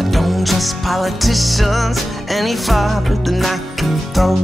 I don't trust politicians any farther than I can throw.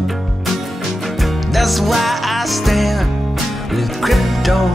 That's why I stand with crypto.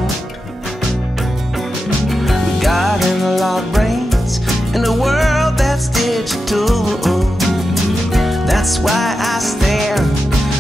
Regarding the law brains in a world that's digital. That's why I stand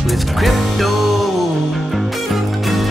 with crypto.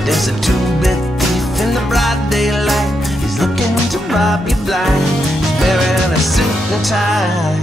There's a two-bit thief in the broad daylight. He's looking to rob you blind. Wearing a suit and tie.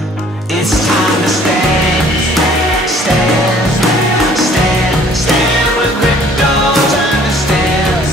It's time to stand, stand, stand, stand with crypto. Time to stand,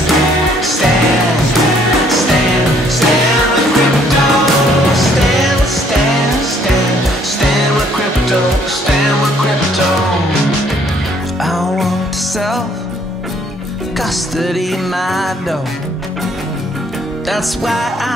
stand, stand, stand with crypto. Stand,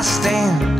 stand,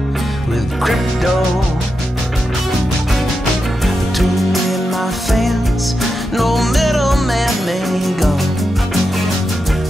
crypto. Between me and my fans, no middleman may go.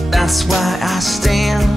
That's why I stand.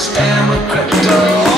Stand with crypto.